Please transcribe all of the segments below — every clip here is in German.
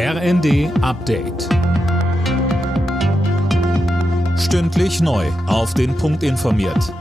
RND Update. Stündlich neu. Auf den Punkt informiert.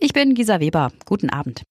Ich bin Gisa Weber. Guten Abend.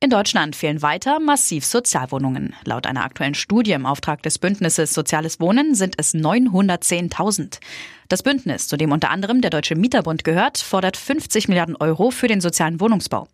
In Deutschland fehlen weiter massiv Sozialwohnungen. Laut einer aktuellen Studie im Auftrag des Bündnisses Soziales Wohnen sind es 910.000. Das Bündnis, zu dem unter anderem der Deutsche Mieterbund gehört, fordert 50 Milliarden Euro für den sozialen Wohnungsbau.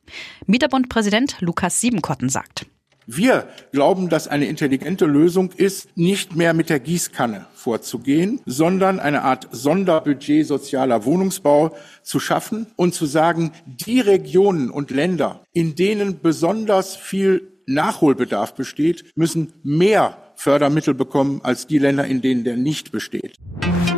Mieterbund-Präsident Lukas Siebenkotten sagt. Wir glauben, dass eine intelligente Lösung ist, nicht mehr mit der Gießkanne vorzugehen, sondern eine Art Sonderbudget sozialer Wohnungsbau zu schaffen und zu sagen, die Regionen und Länder, in denen besonders viel Nachholbedarf besteht, müssen mehr Fördermittel bekommen als die Länder, in denen der nicht besteht.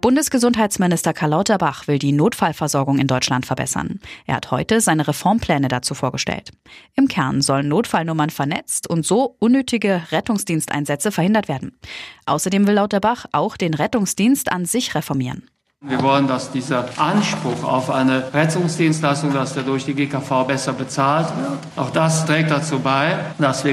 Bundesgesundheitsminister Karl Lauterbach will die Notfallversorgung in Deutschland verbessern. Er hat heute seine Reformpläne dazu vorgestellt. Im Kern sollen Notfallnummern vernetzt und so unnötige Rettungsdiensteinsätze verhindert werden. Außerdem will Lauterbach auch den Rettungsdienst an sich reformieren. Wir wollen, dass dieser Anspruch auf eine Rettungsdienstleistung, dass der durch die GKV besser bezahlt wird, auch das trägt dazu bei, dass wir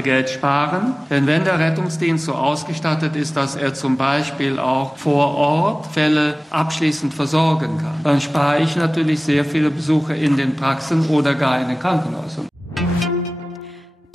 Geld sparen. Denn wenn der Rettungsdienst so ausgestattet ist, dass er zum Beispiel auch vor Ort Fälle abschließend versorgen kann, dann spare ich natürlich sehr viele Besuche in den Praxen oder gar in den Krankenhäusern.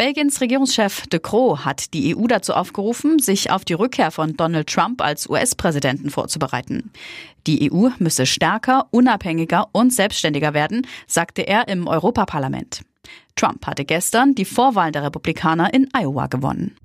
Belgiens Regierungschef de Croo hat die EU dazu aufgerufen, sich auf die Rückkehr von Donald Trump als US-Präsidenten vorzubereiten. Die EU müsse stärker, unabhängiger und selbstständiger werden, sagte er im Europaparlament. Trump hatte gestern die Vorwahl der Republikaner in Iowa gewonnen.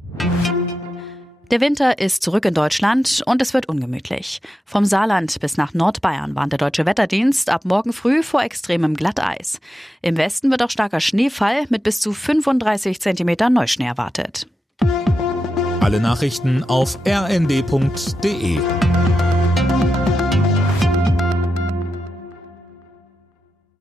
Der Winter ist zurück in Deutschland und es wird ungemütlich. Vom Saarland bis nach Nordbayern warnt der Deutsche Wetterdienst ab morgen früh vor extremem Glatteis. Im Westen wird auch starker Schneefall mit bis zu 35 Zentimeter Neuschnee erwartet. Alle Nachrichten auf rnd.de